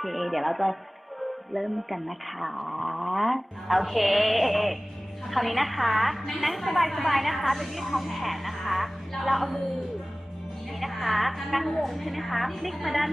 เค เดี๋ยวเราจะเริ่มกันนะคะ โอเค คราวนี้นะคะ นั่งสบายๆนะคะจะยืดท้องแขนนะคะ เราเอามือนี้นะคะตั้งวงใช่ไหมคะ พลิกมาด้าน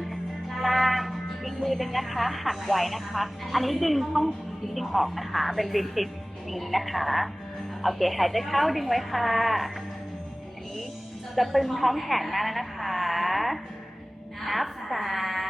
ล่างอีกมือดึงนะคะ หักไว้นะคะ อันนี้ดึงต้องดึงออกนะคะ เป็นริฟิตนี้นะคะ โอเค หายใจเข้าดึงไว้ค่ะ อันนี้จะตึงท้องแขนมาแล้วนะคะ นับสาม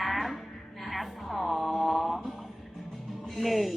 องหนึ่ง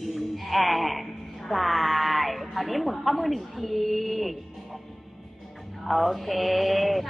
แอนสายคราวนี้หมุนข้อมือหนึ่งทีโอเค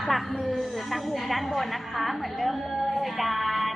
ผลักมือตั้งมือด้านบนนะคะ เหมือนเดิมเลยดัน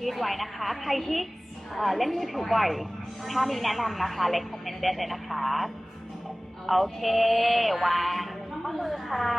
ยืดไว้นะคะ ใครที่เล่นมือถือบ่อยถ้ามีแนะนำนะคะ recommended เลยนะคะ โอเควางข้อมือค่ะ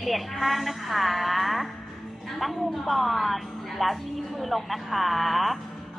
เปลี่ยนข้างนะคะ ตั้งมุมก่อน แล้วที่มือลงนะคะ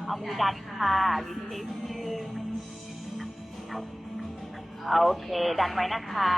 เอามือดันค่ะวิซิฟโอเค ดันไว้นะคะ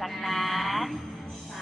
จากนั้น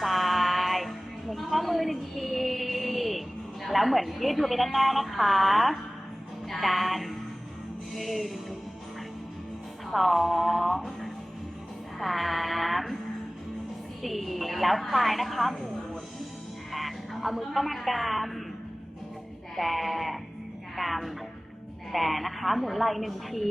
ซ้ายหมุนข้อมือหนึ่งที แล้วเหมือนยืดมือไปด้านหน้านะคะ ดันหนึ่งสองสามสี่แล้วคลายนะคะหมุน เอามือเข้ามากำแต่กำแต่นะคะหมุนไหล่หนึ่งที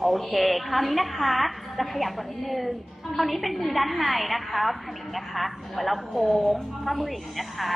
โอเค คราวนี้นะคะ จะขยับกว่านิดนึงคราวนี้เป็นมือด้านในนะคะขนิงนะคะเหมือนเราโค้งข้อมืออย่างนี้นะคะ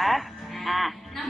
อ่า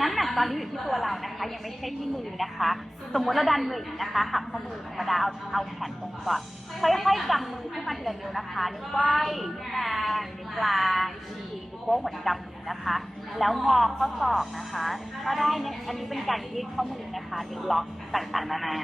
น้ำหนักตอนนี้อยู่ที่ตัวเรานะคะ ยังไม่ใช่ที่มือนะคะ สมมติเราดันมืออย่างนี้นะคะ หักข้อมือธรรมดาเอาเอาแขนตรงก่อน ค่อยๆกำมือขึ้นมาทีละนิ้วนะคะนิ้วก้อยนิ้วนางนิ้วกลางนิ้วชี้นิ้วโป้งเหมือนกำมือนะคะ แล้วงอข้อศอกนะคะถ้าได้เนี่ยอันนี้เป็นการยืดข้อมือนะคะนิ้วล็อกต่างๆนานา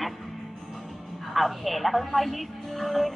โอเค แล้วค่อยๆยืดขึ้น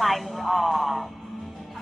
ปลายมือออก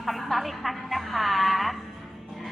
ทำซ้ำอีกครั้งนะคะ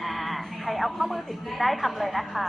อ่าใครเอาข้อมือติดมือได้ทำเลยนะคะ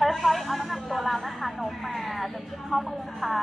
ค่อยๆ เอาน้ำหนักตัวเรานะคะโน้มมาจนขึ้นข้อมือค่ะ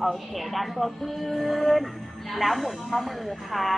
โอเคดันตัวขึ้น แล้วหมุนข้อมือค่ะ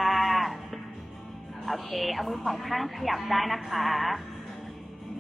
โอเค เอามือสองข้างขยับได้นะคะ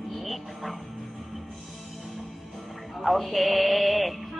นี้ โอเค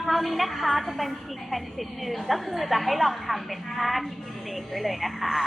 คราวนี้นะคะจะเป็นซีเควนซ์นิดนึงก็คือจะให้ลองทำเป็นท่าที่มีเบรกด้วยเลยนะคะ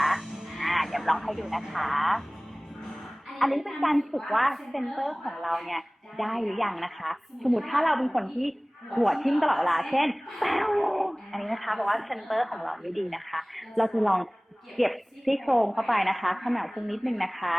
อ่าเดี๋ยวลองให้ดูนะคะ อันนี้เป็นการฝึกว่าเซนเตอร์ของเราเนี่ยได้หรือยังนะคะ สมมติถ้าเราเป็นคนที่หัวทิ่มตลอดเวลา เช่นแปวอันนี้นะคะบอกว่าเซนเตอร์ของเราไม่ดีนะคะ เราจะลองเก็บซี่โครงเข้าไปนะคะ ขนาดตรงนิดนึงนะคะ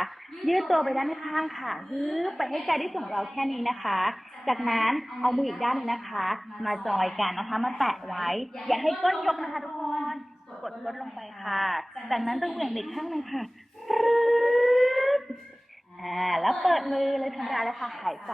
ยืดตัวไปด้านข้างค่ะฮึบไปให้ไกลที่สุดของเราแค่นี้นะคะ จากนั้นเอามืออีกด้านนึงนะคะ มาจอยกันนะคะ มาแตะไว้ อย่าให้ก้นยกนะคะทุกคน กดก้นลงไปค่ะ จากนั้นต้องเหวี่ยงเด็กข้างหนึงค่ะปึ๊บอ่าแล้วเปิดมือเลยธรรมดาเลยค่ะหายใจ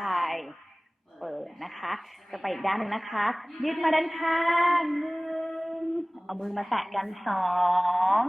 เปิดนะคะ จะไปอีกด้านหนึ่งนะคะ ยืดมาด้านข้างหนึ่งเอามือมาแตะกันสอง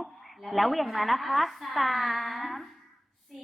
แล้วเหวี่ยงมานะคะสาม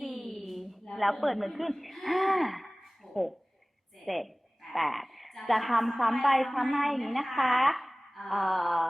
สี่แล้วเปิดมือขึ้นห้าหกเจ็ดแปดจะทำซ้ำไปซ้ำมาอย่างนี้นะคะ เอ่อ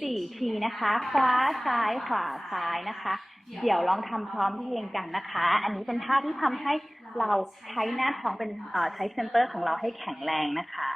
สี่ทีนะคะขวาซ้ายขวาซ้ายนะคะ เดี๋ยวลองทำพร้อมเพลงกันนะคะ อันนี้เป็นท่าที่ทำให้เราใช้หน้าท้องเป็นเอ่อใช้เซนเตอร์ของเราให้แข็งแรงนะคะ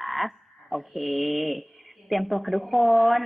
โอเค เตรียมตัวค่ะทุกคน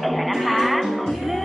ไปนะคะ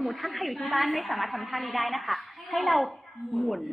มมติถ้าใครอยู่ที่บ้านไม่สามารถทำท่านี้ได้นะคะ ให้เราหมุน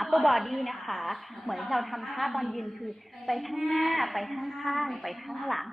upper body นะคะ เหมือนเราทำท่าตอนยืนคือไปข้างหน้าไปข้างข้างไปข้างหลัง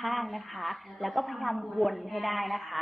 ข้างนะคะ แล้วก็พยายามวนให้ได้นะคะ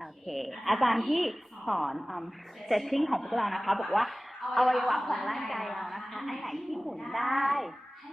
โอเค อาจารย์ที่สอนอืม setting ของพวกเรานะคะ บอกว่าอวัยวะของร่างกายเรานะคะ อันไหนที่หมุนได้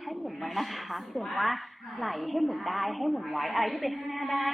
ให้หมุนไว้นะคะส่วนว่าไหลให้หมุนได้ให้หมุนไว้อะไรที่ไปข้างหน้าได้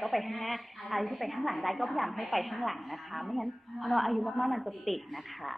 ก็ไปข้างหน้าอะไรที่ไปข้างหลังได้ก็พยายามให้ไปข้างหลังนะคะ ไม่งั้นเราอายุมากๆมันจะติดนะคะ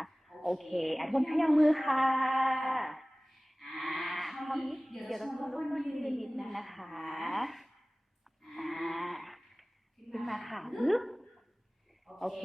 โอเคอะทุกคนขยับมือค่ะอ่าคราวนี้เดี๋ยวเราจะลุกขึ้นยืนนิดนึงนะคะอ่าขึ้นมาค่ะอึ๊บ โอเค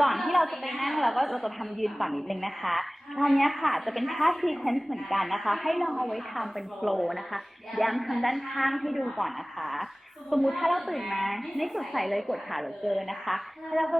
ก่อนที่เราจะไปนั่งเราก็เราจะทำยืนก่อนนิดนึงนะคะครานี้ค่ะจะเป็นท่าซีเควนซ์เหมือนกันนะคะ ให้ลองเอาไว้ทำเป็นโฟล์นะคะย้ำทางด้านข้างให้ดูก่อนนะคะ สมมุติถ้าเราตื่นมาไม่สดใสเลยปวดขาเหลือเกินนะคะให้เราค่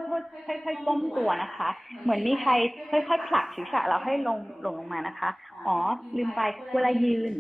อยๆค่อยๆก้มตัวนะคะ เหมือนมีใครค่อยๆผลักศีรษะเราให้ลงลงลงมานะคะ อ๋อลืมไปเวลายืน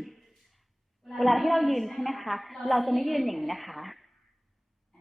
เวลาที่เรายืนใช่ไหมคะ เราจะไม่ยืนอย่างนี้นะคะ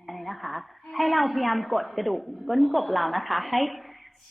อะไรนะคะ ให้เราพยายามกดกระดูกก้นกบเรานะคะ ให้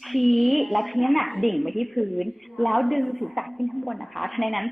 ชี้และชี้น้ำหนักดิ่งไปที่พื้น แล้วดึงศีรษะขึ้นข้างบนนะคะทันในนั้น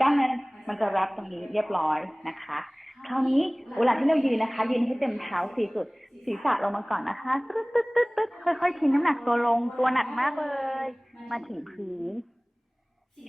กล้ามเนื้อมันจะรับตรงนี้เรียบร้อยนะคะ คราวนี้เวลาที่เรายืนนะคะ ยืนให้เต็มเท้าสี่สุด ศีรษะลงมาก่อนนะคะตึ๊ดตึ๊ดตึ๊ดตึ๊ดค่อยๆทิ้งน้ำหนักตัวลงตัวหนักมากเลย มาถึงพื้น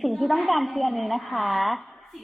สิ่งที่ต้องการคืออันนี้นะคะ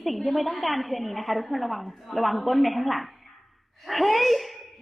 สิ่งที่ไม่ต้องการคืออันนี้นะคะ ทุกคนระวังระวังก้นไปข้างหลังเฮ้ย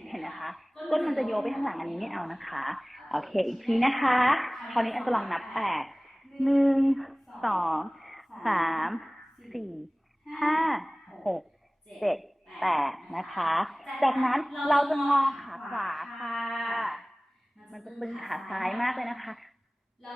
เห็นนะคะ ก้นมันจะโยไปข้างหลังอันนี้ไม่เอานะคะ โอเค อีกทีนะคะ คราวนี้อันจะลองนับแปดหนึ่งสองสามสี่ห้าหกเจ็ดแปดนะคะ จากนั้นเราจะงอขาขวาค่ะ มันจะตึงขาซ้ายมากเลยนะคะ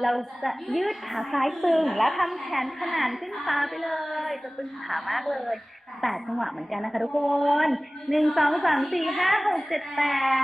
เราจะยืดขาซ้ายตึงแล้วทำแขนขนานขึ้นฟ้าไปเลย จะตึงขามากเลยแปดจังหวะเหมือนกันนะคะทุกคนหนึ่งสองสามสี่ห้าหกเจ็ดแป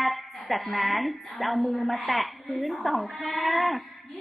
ดจากนั้นจะเอามือมาแตะพื้นสองข้าง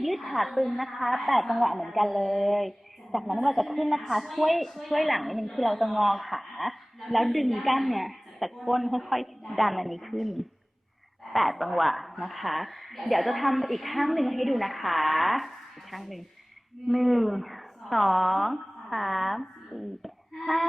ยืดขาตึงนะคะแปดจังหวะเหมือนกันเลย จากนั้นเราจะขึ้นนะคะ ช่วยช่วยหลังนิดนึงคือเราจะงอขาแล้วดึงกล้ามเนี่ยจากก้นค่อยๆดันอันนี้ขึ้น แปดจังหวะนะคะ เดี๋ยวจะทำอีกข้างหนึ่งให้ดูนะคะ อีกข้างหนึ่งหนึ่งสองสามสี่ห้า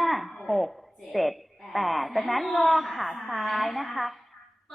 หกเจ็ดแปดจากนั้นงอขาซ้ายนะคะ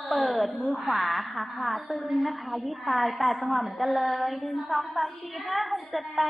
เปิดมือขวาขาขวาตึงนะคะยืดซ้ายแปดจังหวะเหมือนกันเลยหนึ่งสองสามสี่ห้าหกเจ็ดแป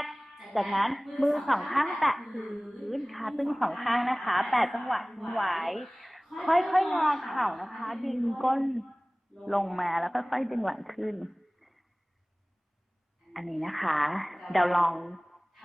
ดจากนั้นมือสองข้างแตะพื้นขาตึงสองข้างนะคะแปดจังหวะทิ้งไว้ ค่อยๆงอเข่านะคะ ดึงก้นลงมาแล้วค่อยๆดึงหลังขึ้น อันนี้นะคะ เดี๋ยวลอง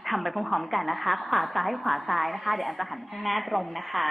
ทำไปพร้อมๆกันนะคะ ขวาซ้ายขวาซ้ายนะคะ เดี๋ยวอันจะหันข้างหน้าตรงนะคะ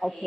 โอเค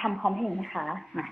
ทำพร้อมเพลงนะคะมา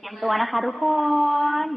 เตรียมตัวนะคะ ทุกคน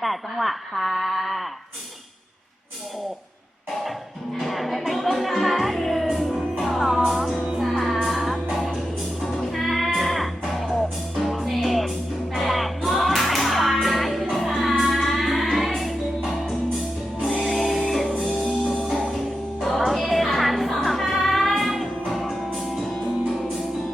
แปดจังหวะค่ะ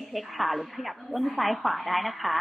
เมื่อยเช็คขาหรือขยับต้นซ้ายขวาได้นะคะ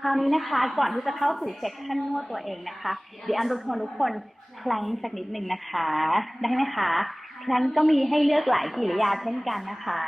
คราวนี้นะคะ ก่อนที่จะเข้าสู่เซ็กชันนวดตัวเองนะคะเดี๋ยวอันรบกวนทุกคนแพลงสักนิดหนึ่งนะคะ ได้ไหมคะแพลงก็มีให้เลือกหลายกิริยาเช่นกันนะคะ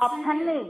ออปชันหนึ่ง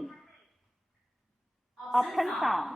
ออปชันสอง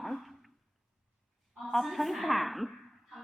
ออปชันสาม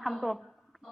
ทำตัว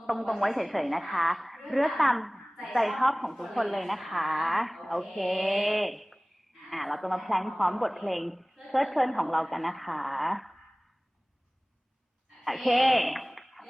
ตรงๆไว้เฉยๆนะคะ เลือกตามใจชอบของทุกคนเลยนะคะ โอเค อ่า เราจะมาแพลงพร้อมบทเพลงเพลิดเพลินของเรากันนะคะโอเค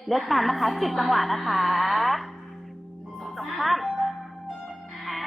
เลือกตามนะคะสิบจังหวะนะคะสองข้าม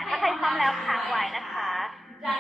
ถ้าใครพร้อมแล้วค้างไว้นะคะ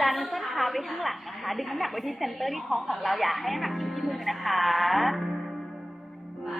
ดันส้นเท้าไปข้างหลังนะคะ ดึงน้ำหนักไว้ที่เซนเตอร์ที่ท้องของเราอย่าให้น้ำหนักอยู่ที่มือนะคะ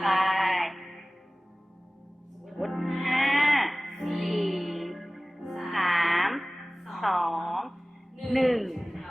ไปวุดห้าสี่สามสอง หนึ่ง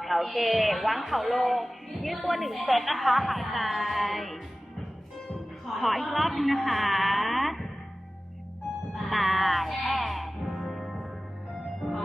โอเควางเข่าลง ยืดตัวหนึ่งเซตนะคะ หายใจ ขออีกรอบนึงนะคะตายแอบ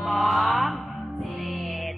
พร้อมเจ็ด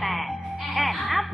แปดแอนอัพ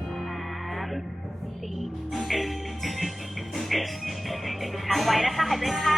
สามสี่ค้างไว้นะคะหายใจเข้า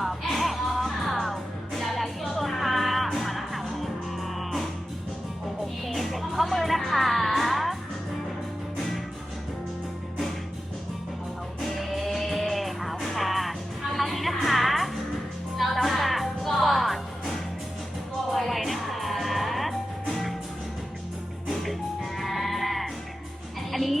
อันนี้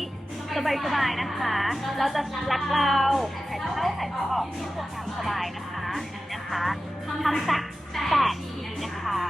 สบายๆนะคะ เราจะรักเราหายเข้าหายใจออกที่ตัวตามสบายนะคะนะคะทำสักแปดทีนะคะ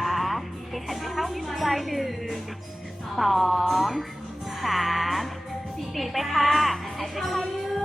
เคหายเข้าที่สบายหนึ่งสองสามสี่ไปค่ะหายใจเข้า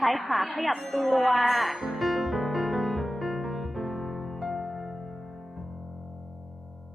ซ้ายขวาขยับตัว